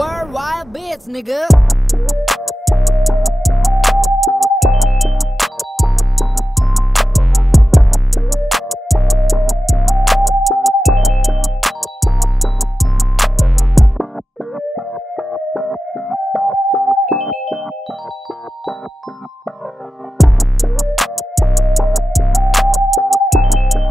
Worldwide bits, nigga.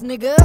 Nigga.